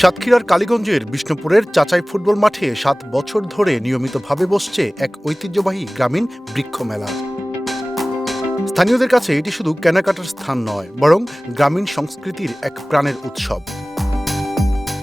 সাতক্ষীরার কালীগঞ্জের বিষ্ণুপুরের চাচাই ফুটবল মাঠে সাত বছর ধরে নিয়মিতভাবে বসছে এক ঐতিহ্যবাহী গ্রামীণ বৃক্ষ মেলা। স্থানীয়দের কাছে এটি শুধু কেনাকাটার স্থান নয়, বরং গ্রামীণ সংস্কৃতির এক প্রাণের উৎসব।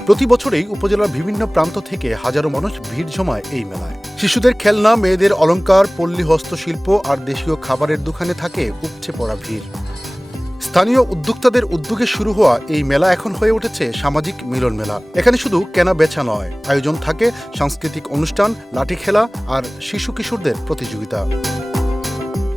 প্রতি বছরেই উপজেলার বিভিন্ন প্রান্ত থেকে হাজারো মানুষ ভিড় জমায় এই মেলায়। শিশুদের খেলনা, মেয়েদের অলংকার, পল্লী হস্তশিল্প আর দেশীয় খাবারের দোকানে থাকে উপচে পড়া ভিড়। স্থানীয় উদ্যোক্তাদের উদ্যোগে শুরু হওয়া এই মেলা এখন হয়ে উঠেছে সামাজিক মিলন মেলা। এখানে শুধু কেনা বেচা নয়, আয়োজন থাকে সাংস্কৃতিক অনুষ্ঠান, লাঠি খেলা আর শিশু কিশোরদের প্রতিযোগিতা।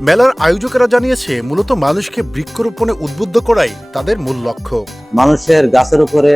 মেলার আয়োজকেরা জানিয়েছে, মূলত মানুষকে বৃক্ষরোপণে উদ্বুদ্ধ করাই তাদের মূল লক্ষ্য। মানুষের গাছের উপরে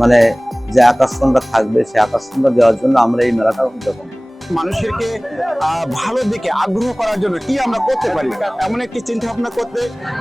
মানে যে আকর্ষণটা থাকবে সেই আকর্ষণটা দেওয়ার জন্য আমরা এই মেলাটা উদযাপন। মানুষেরকে ভালো দিকে আগ্রহ করার জন্য কি আমরা করতে পারি? এমন একটি চিন্তা ভাবনা করতে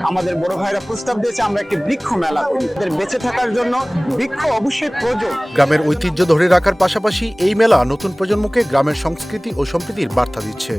আমাদের বড় ভাইরা প্রস্তাব দিয়েছে, আমরা একটি বৃক্ষ মেলা করি। এদের বেঁচে থাকার জন্য বৃক্ষ অবশ্যই প্রয়োজন। গ্রামের ঐতিহ্য ধরে রাখার পাশাপাশি এই মেলা নতুন প্রজন্মকে গ্রামের সংস্কৃতি ও সম্প্রীতির বার্তা দিচ্ছে।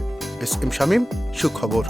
এস এম শামীম, সুখবর।